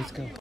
Let's go.